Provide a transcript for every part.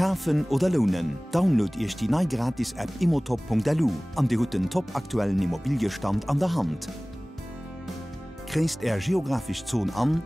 Kafen oder Lohnen, download ich die nei gratis App immotop.delu an de guten topaktuellen Immobiliestand an der Hand. Kräst er geografisch Zon an,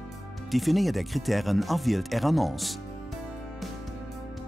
definiert der Kriterien erwählt er Annonce.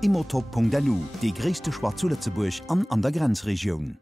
Immotop.delu, die gréste Schwarzuletzeburg an an der Grenzregion.